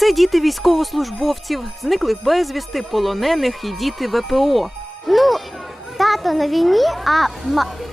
Це діти військовослужбовців, зниклих безвісти, полонених і діти ВПО. Ну, тато на війні, а,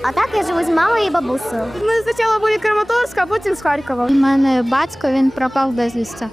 а так я живу з мамою і бабусею. Ми спочатку були Краматорська, а потім з Харкова. У мене батько він пропав безвісти.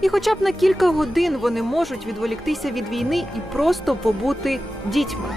І хоча б на кілька годин вони можуть відволіктися від війни і просто побути дітьми.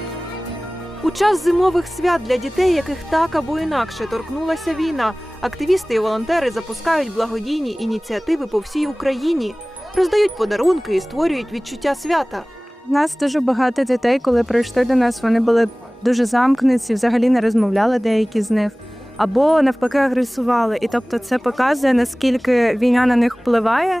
У час зимових свят для дітей, яких так або інакше торкнулася війна, активісти і волонтери запускають благодійні ініціативи по всій Україні, роздають подарунки і створюють відчуття свята. У нас дуже багато дітей, коли прийшли до нас, вони були дуже замкнуті, взагалі не розмовляли деякі з них. Або навпаки агресували. І тобто це показує, наскільки війна на них впливає,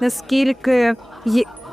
наскільки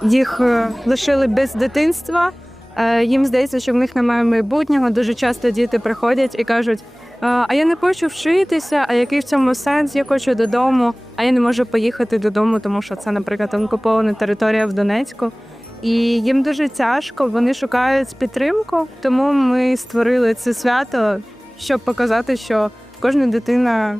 їх е, лишили без дитинства. Е, Їм здається, що в них немає майбутнього. Дуже часто діти приходять і кажуть: «А, я не хочу вчитися, а який в цьому сенс? Я хочу додому, а я не можу поїхати додому, тому що це, наприклад, окупована територія в Донецьку. І їм дуже тяжко, вони шукають підтримку. Тому ми створили це свято, щоб показати, що кожна дитина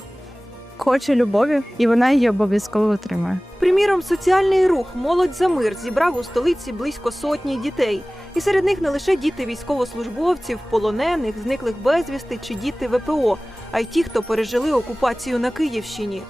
хоче любові, і вона її обов'язково отримає. Приміром, соціальний рух Молодь за мир зібрав у столиці близько сотні дітей. І серед них не лише діти військовослужбовців, полонених, зниклих безвісти чи діти ВПО, а й ті, хто пережили окупацію на Київщині.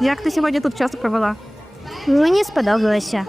Як ти сьогодні тут час провела? Мені сподобалося.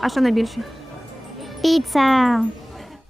А що найбільше? Піца.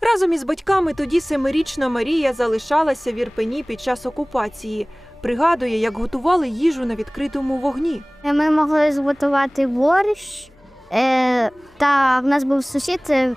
Разом із батьками тоді семирічна Марія залишалася в Ірпені під час окупації. Пригадує, як готували їжу на відкритому вогні. Ми могли зготувати борщ. Е, та в нас був сусід, е,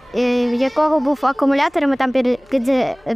в якого був акумулятор, і ми там під- під-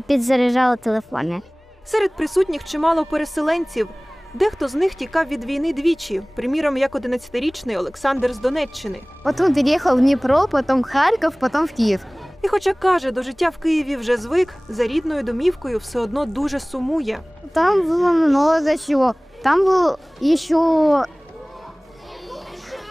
підзаряджали телефони. Серед присутніх чимало переселенців. Дехто з них тікав від війни двічі, приміром, як 11-річний Олександр з Донеччини. Потім переїхав в Дніпро, потім в Харків, потім в Київ. І хоча каже, до життя в Києві вже звик, за рідною домівкою все одно дуже сумує. Там было много чего. Там был еще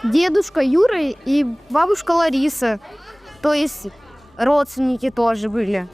дедушка Юра и бабушка Лариса. То есть родственники тоже были.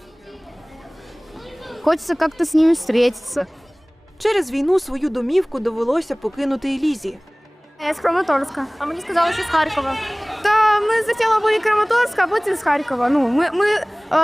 Хочется как-то с ними встретиться. Через війну свою домівку довелося покинути і Лізі. Я з Краматорська. А мені сказали, що з Харкова. Та ми спочатку були Краматорська, а потім з Харкова. Ну, ми, ми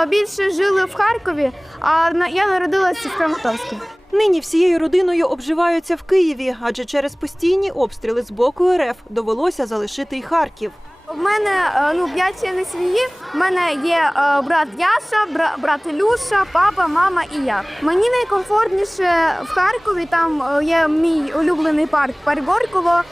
е, більше жили в Харкові, а я народилася в Краматорську. Нині всією родиною обживаються в Києві, адже через постійні обстріли з боку РФ довелося залишити й Харків. У мене е, ну п'ять членів сім'ї. У мене є е, брат Яша, бра- брат Ілюша, папа, мама і я. Мені найкомфортніше в Харкові. Там є мій улюблений парк парк Горького.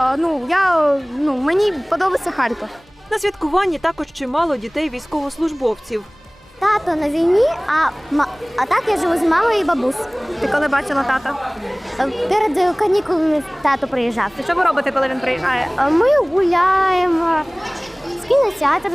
Е, Ну я е, ну мені подобається Харків. На святкуванні також чимало дітей військовослужбовців. Тато на війні, а, а так я живу з мамою і бабусею. Ти коли бачила тата? Е, Перед е, канікулами тато приїжджав. Що ви робите, коли він приїжджає? Ми гуляємо, в кінотеатр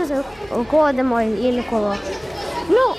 ходимо інколи. Ну,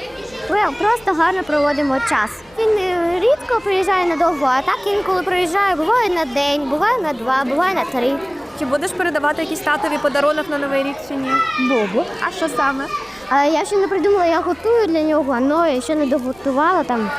просто гарно проводимо час. Він е, рідко приїжджає надовго, а так інколи приїжджає, буває на день, буває на два, буває на три. Чи будеш передавати якийсь татові подарунок на новий рік чи ні? Бобу. А що саме? А я ще не придумала, я готую для нього, але ще не доготувала там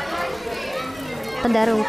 подарунок.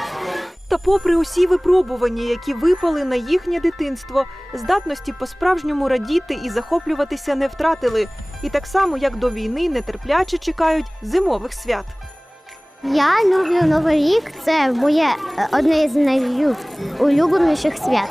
Та попри усі випробування, які випали на їхнє дитинство, здатності по-справжньому радіти і захоплюватися не втратили. І так само, як до війни, нетерпляче чекають зимових свят. Я люблю Новий рік. Це моє е, одне з найулюбленіших свят.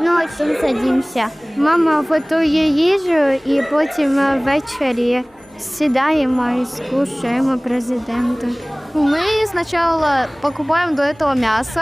Ночі садимося. Мама готує їжу і потім е, ввечері сідаємо і скушаємо президента. Ми спочатку покупаємо до цього м'ясо,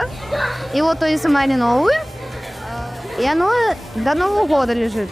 його то есть мариновуємо, і воно до Нового года лежить,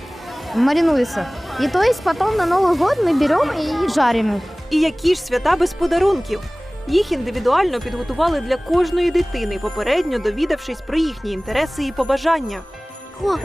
маринується. І то есть потім на Новий год ми беремо і жаримо. І які ж свята без подарунків? Їх індивідуально підготували для кожної дитини, попередньо довідавшись про їхні інтереси і побажання.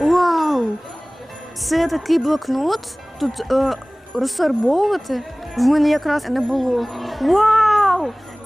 Вау! Це такий блокнот. Тут е, розфарбовувати. В мене якраз не було. Вау!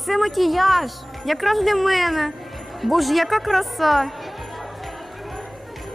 Це макіяж! Якраз для мене. Боже, яка краса!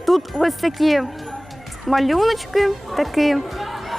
Тут ось такі малюночки такі.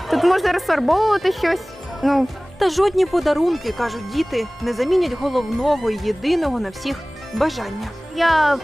Тут можна розфарбовувати щось. Ну, Та жодні подарунки, кажуть діти, не замінять головного і єдиного на всіх бажання. я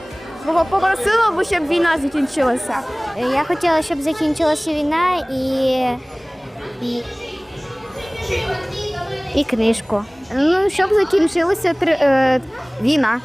Попросила б, щоб війна закінчилася. Я хотіла, щоб закінчилася війна і. і, і книжку. Ну, щоб закінчилася три- е, війна.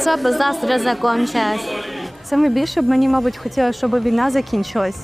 Щоб завтра закінчилась. Саме більше б мені, мабуть, хотілося, щоб війна закінчилась.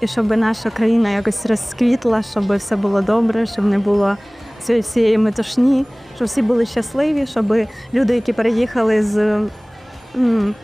І щоб наша країна якось розквітла, щоб все було добре, щоб не було цієї всієї метушні, щоб всі були щасливі, щоб люди, які переїхали з м,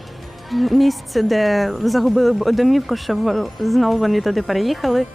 місць, де загубили б домівку, щоб знову вони туди переїхали.